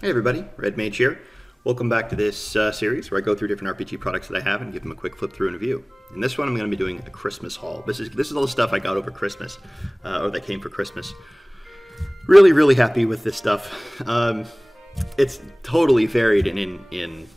Hey everybody, Red Mage here. Welcome back to this uh, series where I go through different RPG products that I have and give them a quick flip through and review. In this one, I'm going to be doing a Christmas haul. This is this is all the stuff I got over Christmas, uh, or that came for Christmas. Really, really happy with this stuff. Um, it's totally varied and in, in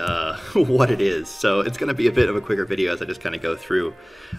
uh, what it is, so it's going to be a bit of a quicker video as I just kind of go through.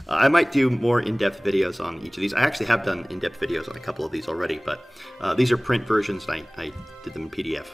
Uh, I might do more in-depth videos on each of these. I actually have done in-depth videos on a couple of these already, but uh, these are print versions, and I, I did them in PDF.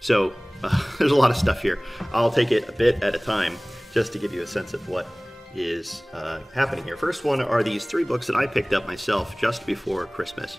So there's a lot of stuff here. I'll take it a bit at a time just to give you a sense of what is uh, happening here. First one are these three books that I picked up myself just before Christmas.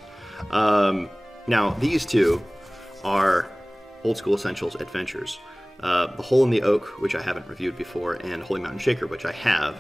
Um, now, these two are Old School Essentials Adventures. Uh, the Hole in the Oak, which I haven't reviewed before, and Holy Mountain Shaker, which I have.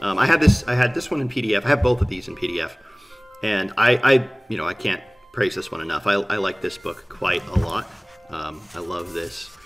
Um, I had this. I had this one in PDF. I have both of these in PDF, and I, I you know, I can't praise this one enough. I, I like this book quite a lot. Um, I love this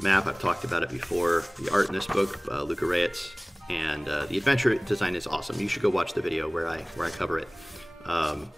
map. I've talked about it before. The art in this book, uh, Luka Rejec, and uh, the adventure design is awesome. You should go watch the video where I where I cover it. Um,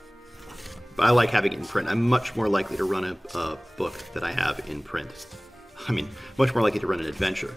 but I like having it in print. I'm much more likely to run a, a book that I have in print I mean, much more likely to run an adventure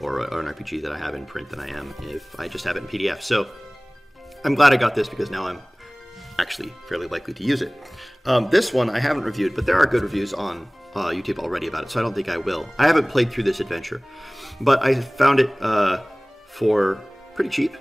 or, or, an RPG that I have in print than I am if I just have it in PDF. So I'm glad I got this because now I'm actually fairly likely to use it. Um, this one I haven't reviewed, but there are good reviews on uh, YouTube already about it, so I don't think I will. I haven't played through this adventure, but I found it uh, for pretty cheap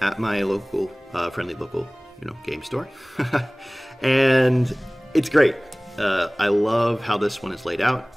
at my local, uh, friendly local, you know, game store, and it's great. Uh, I love how this one is laid out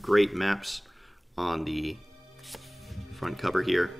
great maps on the front cover here,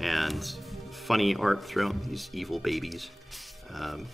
and funny art throughout these evil babies. Um,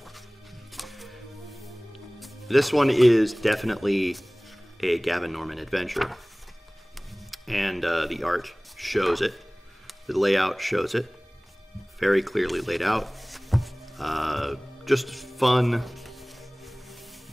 this one is definitely a Gavin Norman adventure, and uh, the art shows it. The layout shows it, very clearly laid out. Uh, just fun,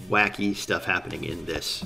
wacky stuff happening in this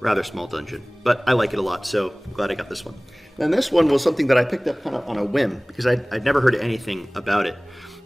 rather small dungeon, but I like it a lot, so I'm glad I got this one. And this one was something that I picked up kind of on a whim because I'd, I'd never heard anything about it.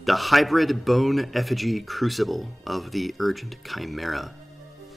The Hybrid Bone Effigy Crucible of the Urgent Chimera.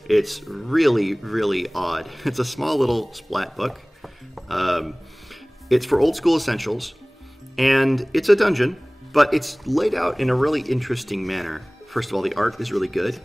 It's really, really odd. It's a small little splat book. Um, it's for old school essentials, and it's a dungeon, but it's laid out in a really interesting manner. First of all, the art is really good,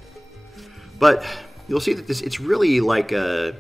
but you'll see that this it's really like a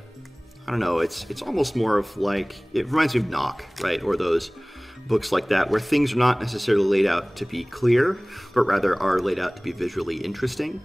I don't know, it's it's almost more of like it reminds me of Knock, right? Or those books like that where things are not necessarily laid out to be clear, but rather are laid out to be visually interesting.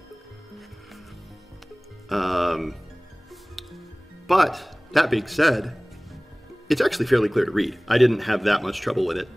Um, but that being said, it's actually fairly clear to read. I didn't have that much trouble with it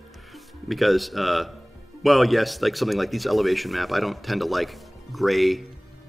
because, uh, well, yes, like something like these elevation map, I don't tend to like gray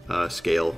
uh, scale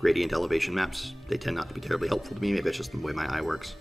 gradient elevation maps. They tend not to be terribly helpful to me. Maybe it's just the way my eye works.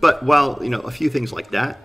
But while, you know, a few things like that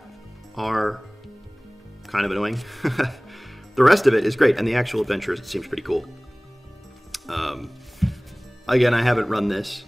are kind of annoying, the rest of it is great. And the actual adventure seems pretty cool. Um, again, I haven't run this.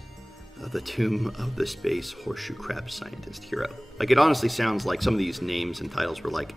Uh, the Tomb of the Space Horseshoe Crab Scientist Hero. Like, it honestly sounds like some of these names and titles were like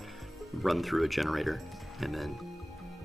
run through a generator and then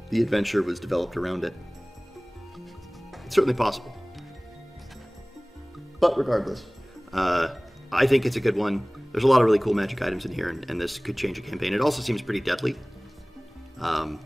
the adventure was developed around it. It's certainly possible. But regardless, uh, I think it's a good one. There's a lot of really cool magic items in here, and, and this could change a campaign. It also seems pretty deadly, because um,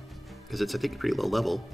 it's, I think, pretty low level,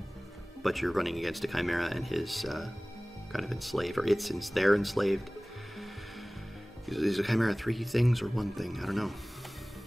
but you're running against a Chimera and his uh, kind of enslaved, or it's they're enslaved. Is a Chimera three things or one thing? I don't know.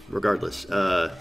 Regardless, uh,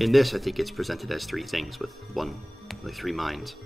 in this, I think it's presented as three things with one, like three minds,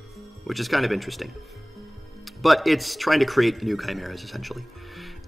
which is kind of interesting. But it's trying to create new chimeras essentially.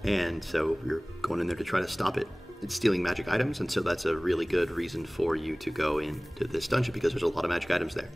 And so you're going in there to try to stop it. It's stealing magic items, and so that's a really good reason for you to go into this dungeon because there's a lot of magic items there.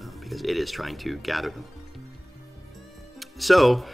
Uh, because it is trying to gather them. So,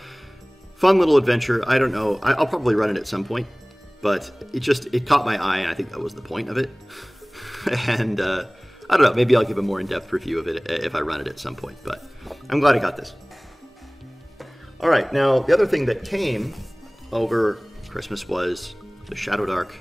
fun little adventure. I don't know. I, will probably run it at some point, but it just it caught my eye, and I think that was the point of it. and uh, I don't know. Maybe I'll give a more in-depth review of it if I run it at some point. But I'm glad I got this. All right, now the other thing that came over Christmas was the Shadowdark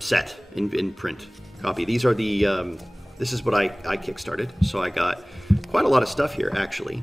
set in, in print copy. These are the, um, this is what I, I kickstarted, so I got quite a lot of stuff here actually.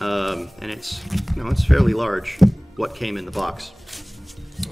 Um, and it's you know, it's fairly large, what came in the box.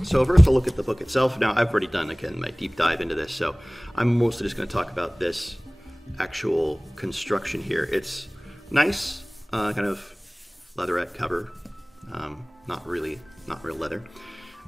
So first I'll look at the book itself. Now I've already done, again, my deep dive into this, so I'm mostly just going to talk about this actual construction here. It's nice, uh, kind of leatherette cover, um, not really, not real leather.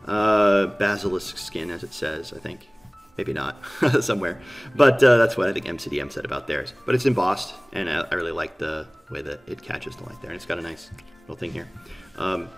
Uh, basilisk skin, as it says, I think. Maybe not, somewhere. But uh, that's what I think MCDM said about theirs. But it's embossed, and I, I, really like the way that it catches the light there. And it's got a nice little thing here. Um,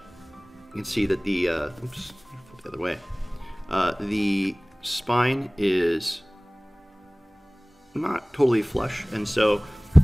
you can see that the, uh, oops, flip the other way. Uh, the spine is not totally flush, and so,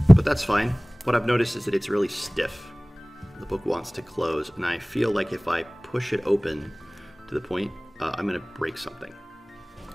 but that's fine. What I've noticed is that it's really stiff. The book wants to close, and I feel like if I push it open to the point, uh, I'm going to break something.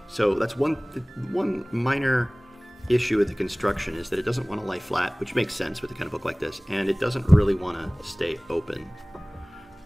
So that's one one minor issue with the construction is that it doesn't want to lie flat, which makes sense with a kind of book like this, and it doesn't really want to stay open.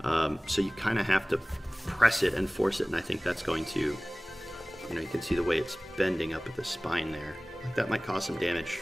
Um, so you kind of have to press it and force it, and I think that's going to, you know, you can see the way it's bending up at the spine there. That might cause some damage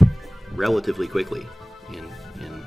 relatively quickly in in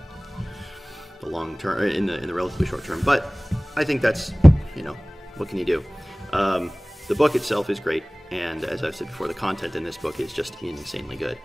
the long term, in the in the relatively short term. But I think that's, you know, what can you do? Um, the book itself is great. And as I've said before, the content in this book is just insanely good.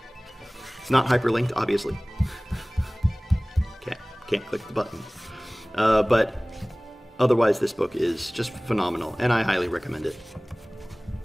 It's not hyperlinked, obviously. can't, can't click the button. Uh, but otherwise, this book is just phenomenal, and I highly recommend it.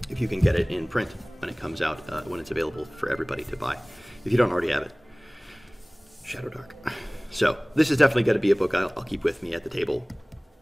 If you can get it in print when it comes out, uh, when it's available for everybody to buy, if you don't already have it. Shadowdark. So, this is definitely going to be a book I'll, I'll keep with me at the table.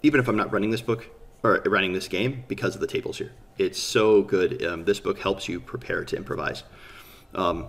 Even if I'm not running this book, or running this game because of the tables here. It's so good. Um, this book helps you prepare to improvise, um,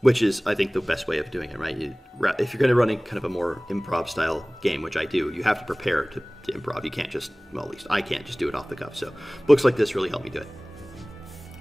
which is, I think, the best way of doing it, right? You, if you're going to run a kind of a more improv style game, which I do, you have to prepare to, to, improv. You can't just, well, at least I can't just do it off the cuff. So books like this really help me do it.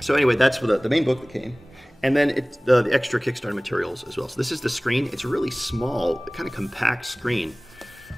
So anyway, that's the, the main book that came. And then it, the extra Kickstarter materials as well. So this is the screen. It's a really small, kind of compact screen,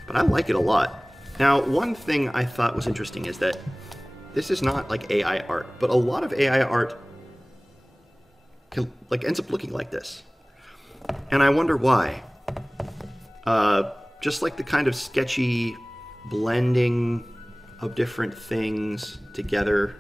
but I like it a lot. Now, one thing I thought was interesting is that this is not like AI art, but a lot of AI art can, like ends up looking like this. And I wonder why. Uh, just like the kind of sketchy blending of different things together,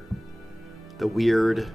the weird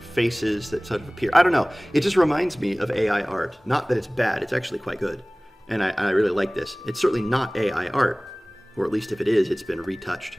faces that sort of appear. I don't know. It just reminds me of AI art. Not that it's bad, it's actually quite good. And I, I really like this. It's certainly not AI art, or at least if it is, it's been retouched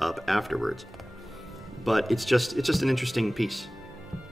up afterwards. But it's just it's just an interesting piece.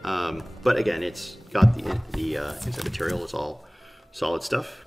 Um, but again, it's got the the uh, inside material is all solid stuff.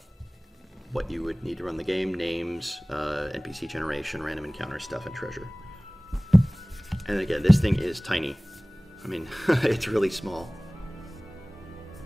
What you would need to run the game: names, uh, NPC generation, random encounter stuff, and treasure. And again, this thing is tiny. I mean, it's really small.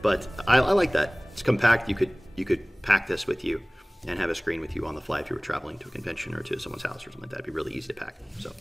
But I, I like that. It's compact. You could you could pack this with you and have a screen with you on the fly if you were traveling to a convention or to someone's house or something like that. It'd be really easy to pack. So,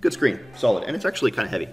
good screen, solid, and it's actually kind of heavy.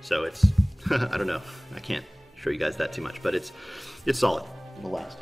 So it's, I don't know, I can't show you guys that too much, but it's, it's solid. It'll last.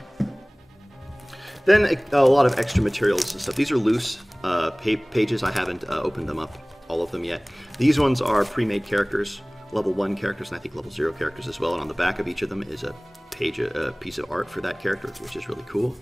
Then a, lot of extra materials and stuff. These are loose uh, pages. I haven't uh, opened them up, all of them yet. These ones are pre-made characters, level one characters, and I think level zero characters as well. And on the back of each of them is a page, a piece of art for that character, which is really cool.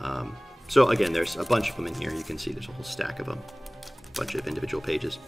Um, so again, there's a bunch of them in here. You can see there's a whole stack of them, a bunch of individual pages.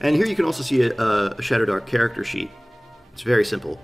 And here you can also see a, a Shadowdark character sheet. It's very simple.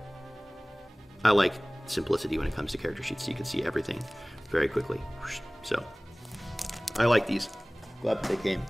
I like simplicity when it comes to character sheets, so you can see everything very quickly. So I like these. Glad that they came.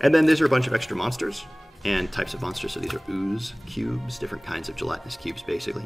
And then these are a bunch of extra monsters and types of monsters. So these are ooze cubes, different kinds of gelatinous cubes, basically.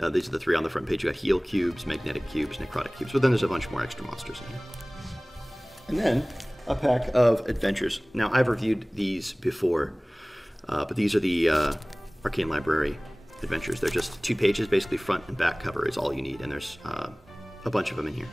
Uh, these are the three on the front page. You got heal cubes, magnetic cubes, necrotic cubes, but then there's a bunch more extra monsters in here. And then a pack of adventures. Now, I've reviewed these before, uh, but these are the uh, Arcane Library adventures. They're just two pages, basically front and back cover is all you need, and there's uh, a bunch of them in here.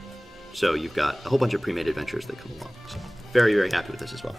So you've got a whole bunch of pre-made adventures that come along. So very, very happy with this as well.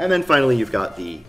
And then finally, you've got the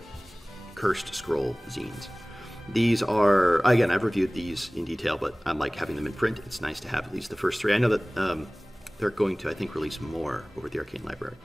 Cursed Scroll zines. These are, again, I've reviewed these in detail, but I like having them in print. It's nice to have at least the first three. I know that um, they're going to, I think, release more over the Arcane Library.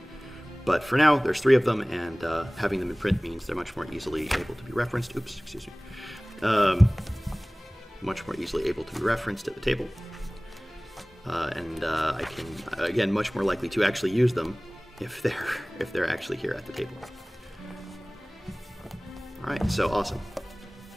But for now, there's three of them, and uh, having them in print means they're much more easily able to be referenced. Oops, excuse me. Um, much more easily able to be referenced at the table. Uh, and uh, I can, again, much more likely to actually use them if they're if they're actually here at the table. All right, so awesome,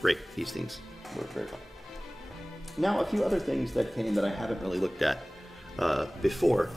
great. These things work very well. Now, a few other things that came that I haven't really looked at uh, before,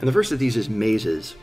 and the first of these is mazes.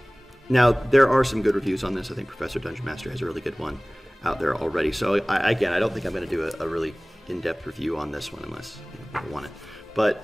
Now, there are some good reviews on this. I think Professor Dungeon Master has a really good one out there already. So, I, again, I don't think I'm going to do a, a really in-depth review on this one unless you know, want it. But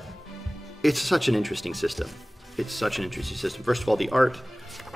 it's such an interesting system. It's such an interesting system. First of all, the art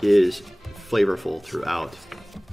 is flavorful throughout.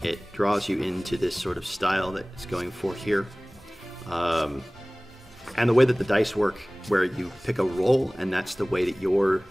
It draws you into this sort of style that it's going for here. Um, and the way that the dice work, where you pick a roll, and that's the way that you're,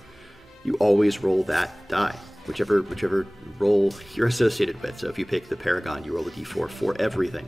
you always roll that die, whichever whichever roll you're associated with. So if you pick the Paragon, you roll a d4 for everything,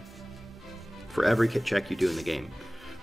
for every check you do in the game,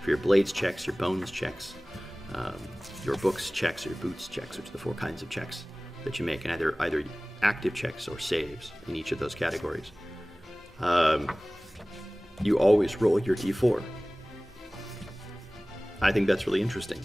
for your blades checks, your bones checks, um, your books checks, or your boots checks, which are the four kinds of checks that you make, and either either active checks or saves in each of those categories. Um, you always roll your d4. I think that's really interesting.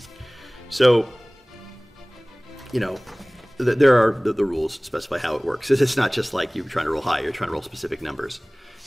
So, you know, th- there are the, the, rules specify how it works. It's not just like you're trying to roll high; you're trying to roll specific numbers.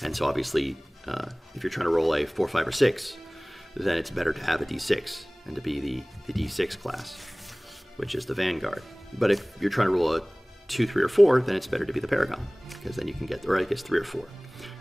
And so, obviously, uh, if you're trying to roll a four, five, or six, then it's better to have a d6 and to be the, the d6 class, which is the vanguard. But if you're trying to roll a two, three, or four, then it's better to be the paragon because then you can get, or I guess three or four,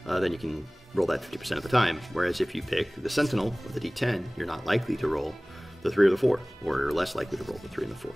uh, then you can roll that 50% of the time. Whereas if you pick the sentinel with the d10, you're not likely to roll the three or the four, or you're less likely to roll the three and the four.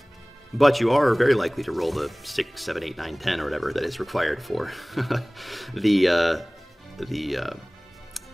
But you are very likely to roll the six, seven, eight, nine, ten, or whatever that is required for the uh, the uh,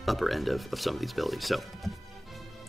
upper end of, of some of these abilities. So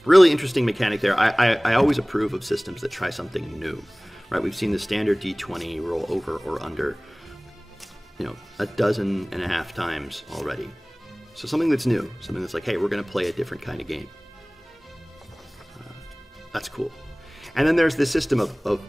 really interesting mechanic there. I, I, I, always approve of systems that try something new, right? We've seen the standard D20 roll over or under, you know, a dozen and a half times already. So something that's new, something that's like, hey, we're going to play a different kind of game. Uh, that's cool. And then there's this system of, of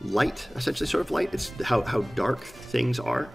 light, essentially sort of light. It's how, how dark things are.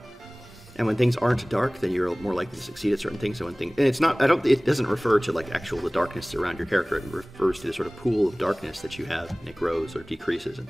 And when things aren't dark, then you're more likely to succeed at certain things. So when things, and it's not, I don't, it doesn't refer to like actual the darkness around your character. It refers to the sort of pool of darkness that you have, and it grows or decreases. And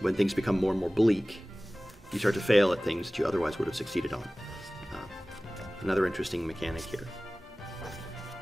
when things become more and more bleak, you start to fail at things that you otherwise would have succeeded on. Uh, another interesting mechanic here.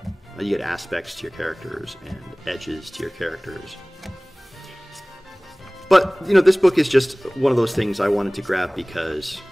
Uh, you get aspects to your characters and edges to your characters. But you know, this book is just one of those things I wanted to grab because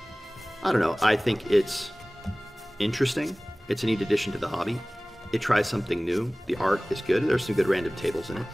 I don't know. I think it's interesting. It's a neat addition to the hobby. It tries something new. The art is good. There's some good random tables in it.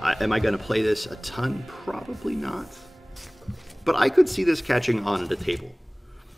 I, am I going to play this a ton? Probably not. But I could see this catching on at a table,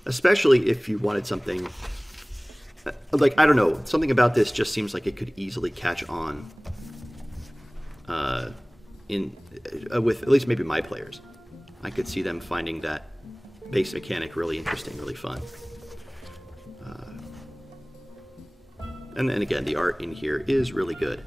especially if you wanted something uh, like I don't know. Something about this just seems like it could easily catch on. Uh, in uh, with at least maybe my players, I could see them finding that base mechanic really interesting, really fun. Uh, and then again, the art in here is really good.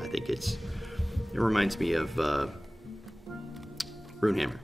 I think it's it reminds me of uh, Runehammer,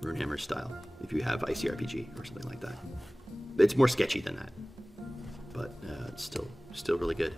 Runehammer style. If you have ICRPG or something like that, it's more sketchy than that, but uh, it's still still really good.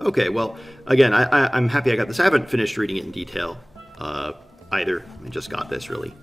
Okay, well, again, I, am happy I got this. I haven't finished reading it in detail. Uh, either. I just got this really.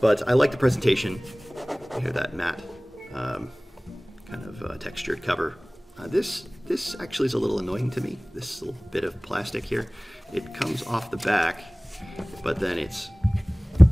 But I like the presentation. You hear that matte um, kind of uh, textured cover. Uh, this this actually is a little annoying to me. This little bit of plastic here. It comes off the back, but then it's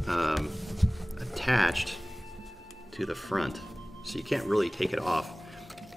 um, attached to the front, so you can't really take it off.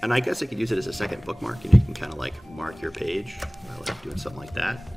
And I guess I could use it as a second bookmark, and you can kind of like mark your page. I like doing something like that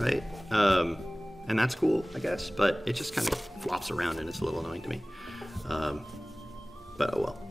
right? Um, and that's cool, I guess, but it just kind of flops around and it's a little annoying to me. Um, but oh well,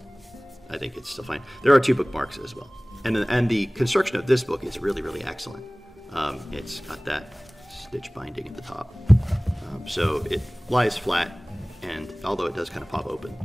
I think it's still fine. There are two bookmarks as well, and the, and the construction of this book is really really excellent. Um, it's got that stitch binding at the top, um, so it lies flat, and although it does kind of pop open,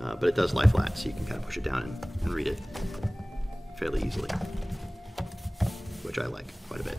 uh, but it does lie flat, so you can kind of push it down and, and read it fairly easily, which I like quite a bit.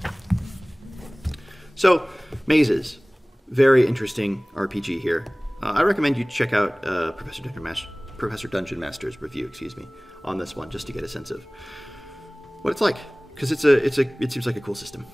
So, Mazes, very interesting RPG here. Uh, I recommend you check out uh, Professor Dungeon Master, Professor Dungeon Master's review, excuse me, on this one, just to get a sense of what it's like, because it's a, it's a, it seems like a cool system.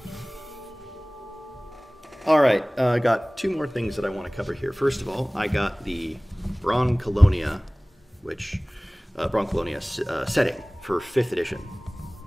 All right, uh, I got two more things that I want to cover here. First of all, I got the Brancalonia, which uh, Brancalonia uh, setting for fifth edition.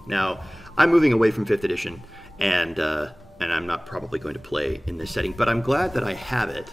Now, I'm moving away from fifth edition, and uh, and I'm not probably going to play in this setting, but I'm glad that I have it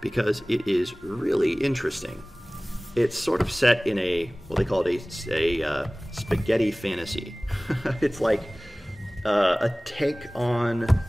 because it is really interesting. It's sort of set in a well, they call it a, a uh, spaghetti fantasy. it's like uh, a take on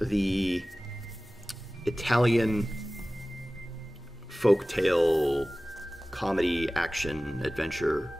the Italian folktale comedy action adventure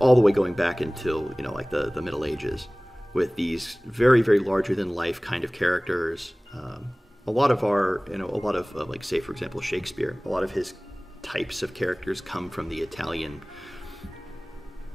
all the way going back until you know like the, the middle ages with these very very larger than life kind of characters. Um, a lot of our you know a lot of uh, like say for example shakespeare a lot of his types of characters come from the italian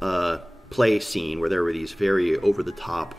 uh, play scene where there were these very over the top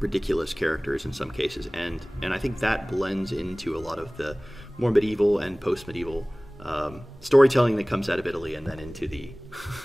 ridiculous characters in some cases, and and I think that blends into a lot of the more medieval and post medieval um, storytelling that comes out of Italy, and then into the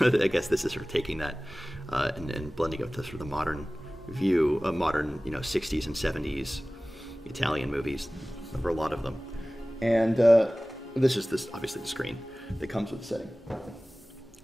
I guess this is sort of taking that uh, and, and, blending it to sort of the modern view, of modern you know 60s and 70s Italian movies. Remember a lot of them, and uh, this is this obviously the screen that comes with the setting.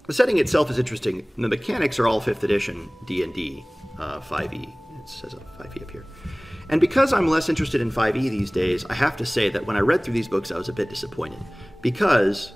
The setting itself is interesting. The mechanics are all fifth edition D and D, 5e uh, it says 5e up here. And because I'm less interested in 5e these days, I have to say that when I read through these books, I was a bit disappointed because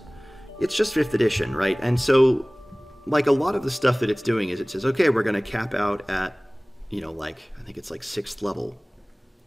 it's just 5th edition, right? And so, like a lot of the stuff that it's doing is it says, okay, we're going to cap out at, you know, like, I think it's like 6th level.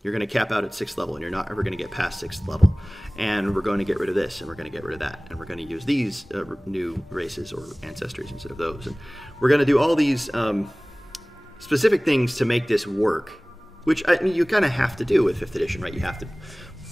You're going to cap out at 6th level and you're not ever going to get past 6th level. And we're going to get rid of this and we're going to get rid of that. And we're going to use these uh, new races or ancestries instead of those. And we're going to do all these. Um, specific things to make this work, which I mean, you kind of have to do with fifth edition, right? You have to,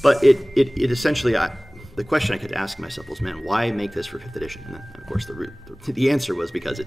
but it it, it essentially I, the question I could ask myself was, man, why make this for fifth edition? And then, of course, the the, the answer was because it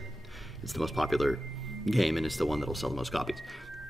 it's the most popular game and it's the one that'll sell the most copies.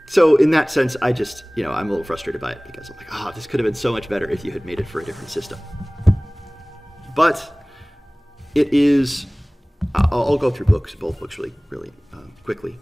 So in that sense, I just you know I'm a little frustrated by it because I'm like, oh, this could have been so much better if you had made it for a different system. But it is. I'll, I'll go through books, both books, really, really uh, quickly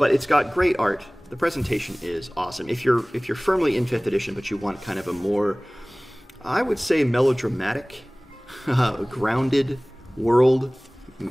but it's got great art. The presentation is awesome. If you're if you're firmly in fifth edition, but you want kind of a more, I would say, melodramatic, uh, grounded world.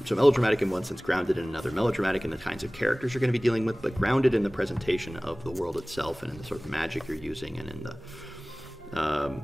So melodramatic in one sense, grounded in another. Melodramatic in the kinds of characters you're going to be dealing with, but grounded in the presentation of the world itself and in the sort of magic you're using and in the, um,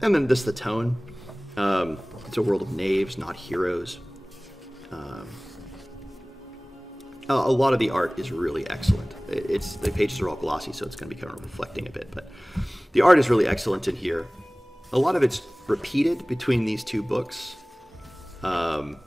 and then just the tone. Um, it's a world of knaves, not heroes. Um, a lot of the art is really excellent. It's the pages are all glossy, so it's going to be kind of reflecting a bit. But the art is really excellent in here. A lot of it's repeated between these two books. Um,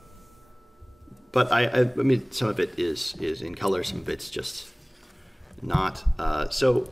but I, I, I, mean, some of it is is in color, some of it's just not. Uh, so,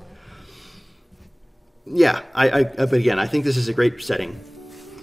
yeah, I, I, but again, I think this is a great setting.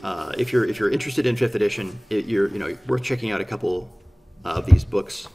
Uh, if you're if you're interested in fifth edition, it, you're you know worth checking out a couple of these books.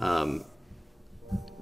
Um,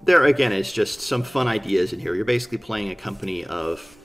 there again, it's just some fun ideas in here. You're basically playing a company of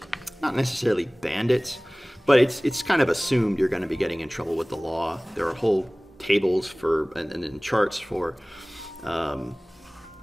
not necessarily bandits, but it's it's kind of assumed you're going to be getting in trouble with the law. There are whole tables for and, and then charts for um,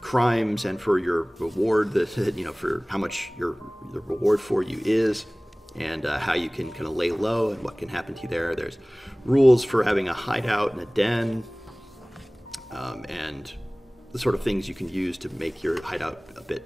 crimes and for your reward. That you know for how much your the reward for you is, and uh, how you can kind of lay low and what can happen to you there. There's rules for having a hideout and a den, um, and the sort of things you can use to make your hideout a bit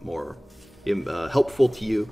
more uh, helpful to you,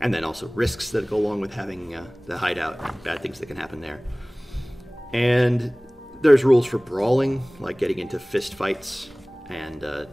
and then also risks that go along with having uh, the hideout, bad things that can happen there. And there's rules for brawling, like getting into fist fights, and uh,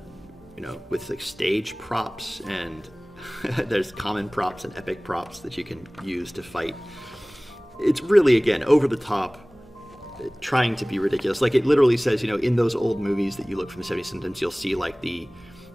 you know, with like stage props, and there's common props and epic props that you can use to fight. It's really again over the top trying to be ridiculous. Like it literally says, you know, in those old movies that you look from the 70s, sometimes you'll see like the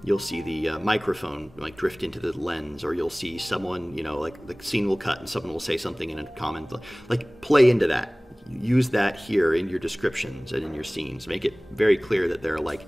you'll see the uh, microphone like drift into the lens or you'll see someone you know like the scene will cut and someone will say something in a comment like play into that use that here in your descriptions and in your scenes make it very clear that there are like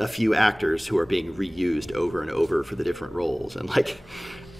a few actors who are being reused over and over for the different roles and like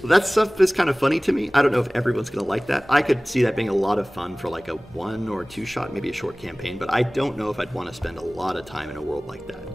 that stuff is kind of funny to me. I don't know if everyone's going to like that. I could see that being a lot of fun for like a one or two shot, maybe a short campaign, but I don't know if I'd want to spend a lot of time in a world like that.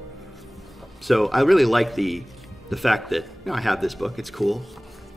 So I really like the the fact that you know I have this book. It's cool,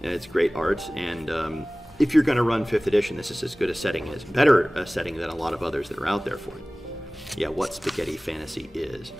and It's great art, and um, if you're going to run fifth edition, this is as good a setting as better a setting than a lot of others that are out there for it. Yeah, what spaghetti fantasy is.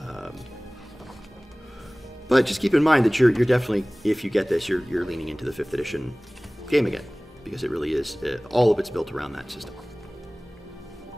Um, but just keep in mind that you're you're definitely if you get this, you're you're leaning into the fifth edition game again because it really is uh, all of it's built around that system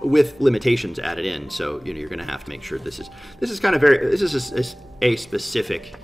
with limitations added in. So you know you're going to have to make sure this is this is kind of very this is a, a specific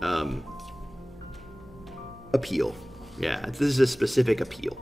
um, appeal. Yeah, this is a specific appeal.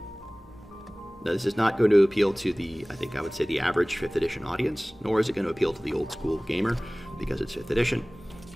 Now, this is not going to appeal to the I think I would say the average fifth edition audience, nor is it going to appeal to the old school gamer because it's fifth edition.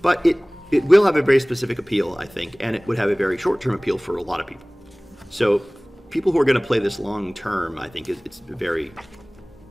But it it will have a very specific appeal, I think, and it would have a very short term appeal for a lot of people. So people who are going to play this long term, I think it's a very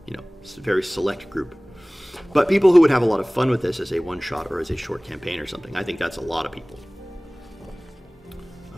you know, it's a very select group. But people who would have a lot of fun with this as a one shot or as a short campaign or something, I think that's a lot of people.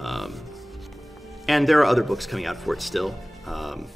Um, and there are other books coming out for it still. Um,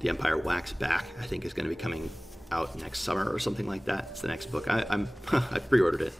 the Empire Whacks Back, I think, is going to be coming out next summer or something like that. It's the next book. I, I'm I pre-ordered it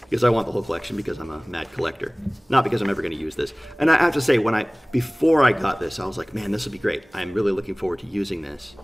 because I want the whole collection because I'm a mad collector, not because I'm ever going to use this. And I have to say, when I before I got this, I was like, man, this will be great. I'm really looking forward to using this.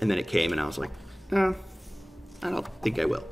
And then it came, and I was like, oh, I don't think I will.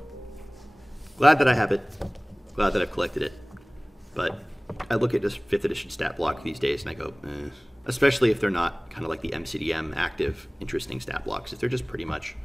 Glad that I have it. Glad that I've collected it. But I look at just fifth edition stat block these days, and I go, eh. especially if they're not kind of like the MCDM active, interesting stat blocks. If they're just pretty much,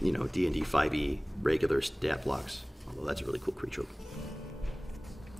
you know, D and D 5e regular stat blocks. Although that's a really cool creature.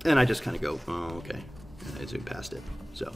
And I just kind of go, oh, okay. And I zoom past it. So,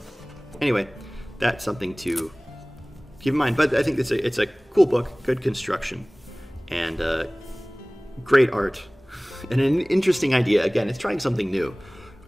anyway, that's something to keep in mind. But I think it's a it's a cool book, good construction, and uh, great art, and an interesting idea. Again, it's trying something new,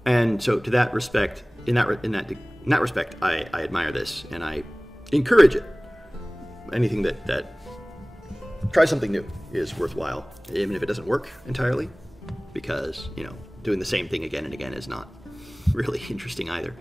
and so to that respect, in that in that in that respect, I, I admire this and I encourage it. Anything that that try something new is worthwhile, even if it doesn't work entirely, because you know doing the same thing again and again is not really interesting either.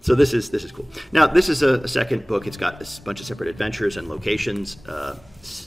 So this is this is cool. Now this is a, a, second book. It's got a bunch of separate adventures and locations. Uh,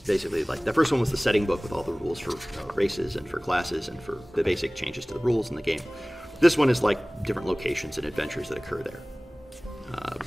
basically, like the first one was the setting book with all the rules for uh, races and for classes and for the basic changes to the rules in the game. This one is like different locations and adventures that occur there, uh,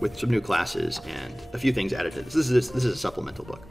with some new classes and a few things added to this. This is this is a supplemental book.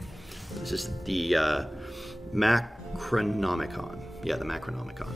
This is the uh, Macronomicon. Yeah, the Macronomicon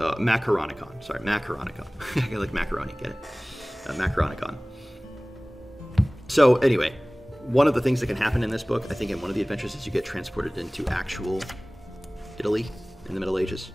uh, Macaronicon. Sorry, Macaronicon. I like macaroni, get it? Uh, Macaronicon. So anyway, one of the things that can happen in this book, I think in one of the adventures, is you get transported into actual Italy in the Middle Ages.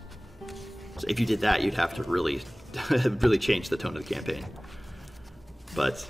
So if you did that, you'd have to really, really change the tone of the campaign. But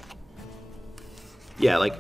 yeah, like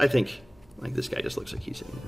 I think like this guy just looks like he's in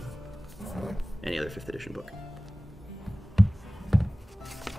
any other fifth edition book.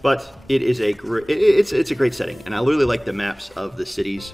But it is a great, it's, it's a great setting. And I really like the maps of the cities.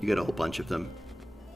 You get a whole bunch of them.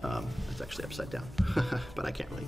Um, it's actually upside down, but I can't really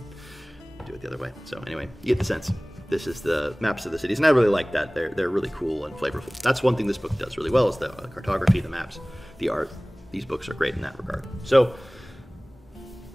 do it the other way. So anyway, you get the sense. This is the maps of the cities, and I really like that. They're they're really cool and flavorful. That's one thing this book does really well is the cartography, the maps, the art. These books are great in that regard. So,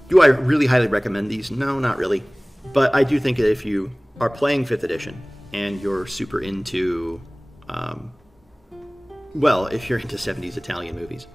do I really highly recommend these? No, not really. But I do think that if you are playing fifth edition and you're super into um, well, if you're into 70s Italian movies,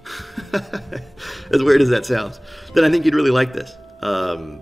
as weird as that sounds, then I think you'd really like this. Um,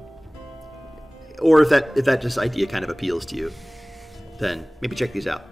or if that if that just idea kind of appeals to you, then maybe check these out.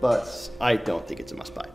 But I don't think it's a must buy.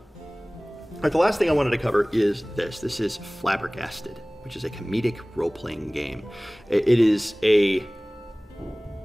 All right, the last thing I wanted to cover is this. This is Flabbergasted, which is a comedic role playing game. It is a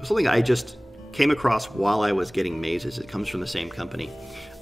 something I just came across while I was getting mazes. It comes from the same company.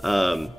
Um,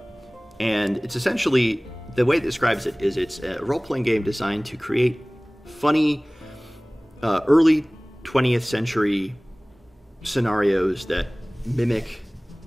and it's essentially the way it describes it is it's a role playing game designed to create funny uh, early 20th century scenarios that mimic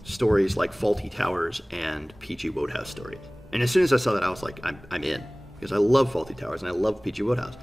stories like Fawlty Towers and P.G. Wodehouse stories. And as soon as I saw that, I was like, I'm, I'm in because I love Fawlty Towers and I love P.G. Wodehouse.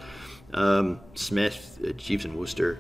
Um, Psmith, uh, Jeeves and Wooster,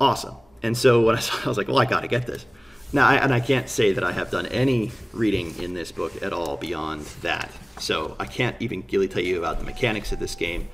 awesome. And so when I saw, I was like, well, I got to get this. Now, I, and I can't say that I have done any reading in this book at all beyond that. So I can't even really tell you about the mechanics of this game.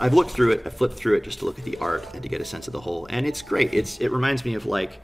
I've looked through it, I flipped through it just to look at the art and to get a sense of the whole, and it's great. It's it reminds me of like,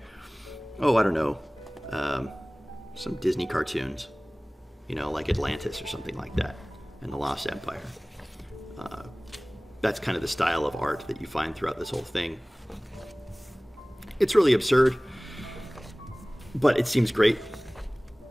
oh, I don't know, um, some Disney cartoons, you know, like Atlantis or something like that, and the Lost Empire. Uh, that's kind of the style of art that you find throughout this whole thing. It's really absurd, but it seems great.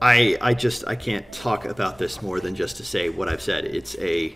I I just I can't talk about this more than just to say what I've said. It's a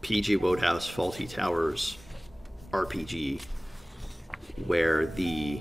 PG Wodehouse Fawlty Towers RPG where the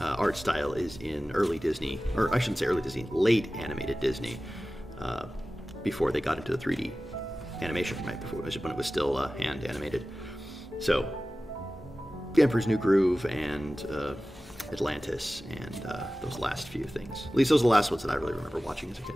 uh, art style is in early Disney, or I shouldn't say early Disney, late animated Disney, uh, before they got into the 3D animation, right? Before when it was still uh, hand animated. So, The Emperor's New Groove and uh, Atlantis and uh, those last few things. At least those are the last ones that I really remember watching as a kid.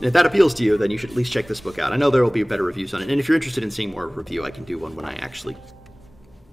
And if that appeals to you, then you should at least check this book out. I know there will be better reviews on it. And if you're interested in seeing more review, I can do one when I actually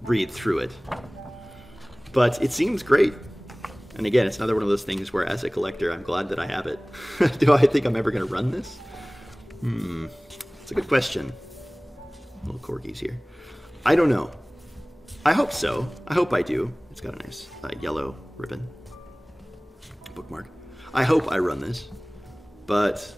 read through it. But it seems great. And again, it's another one of those things where, as a collector, I'm glad that I have it. do I think I'm ever going to run this? Hmm. It's a good question. Little corgis here. I don't know. I hope so. I hope I do. It's got a nice uh, yellow ribbon. Bookmark. I hope I run this. But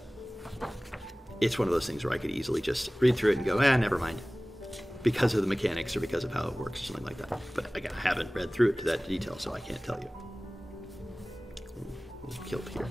it's one of those things where I could easily just read through it and go, eh, never mind. Because of the mechanics or because of how it works or something like that. But again, I haven't read through it to that detail, so I can't tell you. Killed here.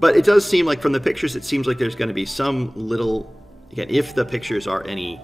But it does seem like from the pictures, it seems like there's going to be some little, again, if the pictures are any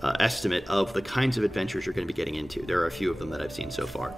uh, estimate of the kinds of adventures you're going to be getting into. There are a few of them that I've seen so far.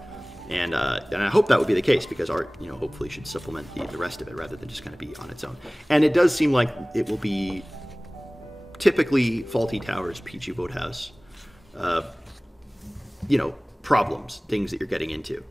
And, uh, and I hope that would be the case because art, you know, hopefully should supplement the, the rest of it rather than just kind of be on its own. And it does seem like it will be typically Fawlty Towers, PG Wodehouse, uh, you know, problems, things that you're getting into.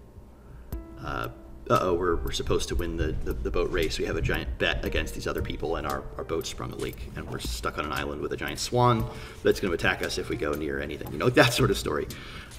Uh, oh, we're, we're supposed to win the, the, the, boat race. We have a giant bet against these other people, and our, our boat sprung a leak, and we're stuck on an island with a giant swan that's going to attack us if we go near anything. You know, that sort of story.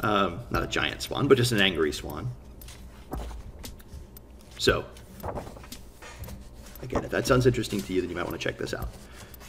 Um, not a giant swan, but just an angry swan. So, again, if that sounds interesting to you, then you might want to check this out.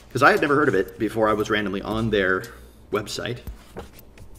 Because I had never heard of it before I was randomly on their website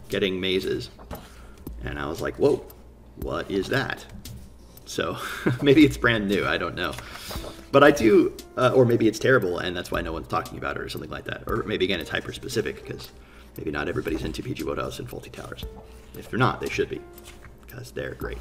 getting mazes. And I was like, whoa, what is that? So maybe it's brand new. I don't know. But I do, uh, or maybe it's terrible and that's why no one's talking about it or something like that. Or maybe again, it's hyper specific because maybe not everybody's into PG Wodehouse and Fawlty Towers. If they're not, they should be because they're great.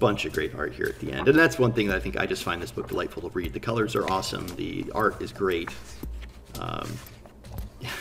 Bunch of great art here at the end. And that's one thing that I think I just find this book delightful to read. The colors are awesome. The art is great. Um,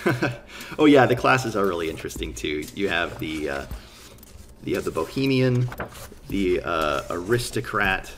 oh yeah, the classes are really interesting too. You have the uh, you have the bohemian, the uh, aristocrat,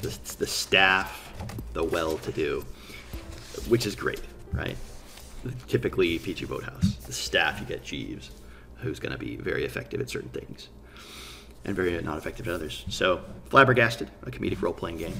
the, the staff, the well-to-do, which is great, right? Typically, PG Wodehouse. The staff, you get Jeeves, who's going to be very effective at certain things, and very not effective at others. So, Flabbergasted, a comedic role-playing game,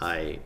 I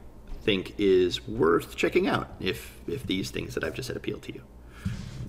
think is worth checking out if if these things that I've just said appeal to you.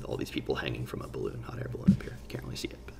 All these people hanging from a balloon, hot air balloon up here. Can't really see it, but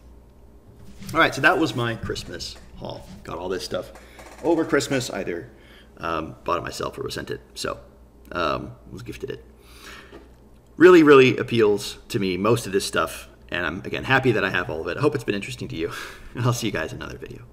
all right, so that was my Christmas haul. Got all this stuff over Christmas, either um, bought it myself or was sent it. So, um, was gifted it. Really, really appeals to me, most of this stuff. And I'm, again, happy that I have all of it. I hope it's been interesting to you. And I'll see you guys in another video.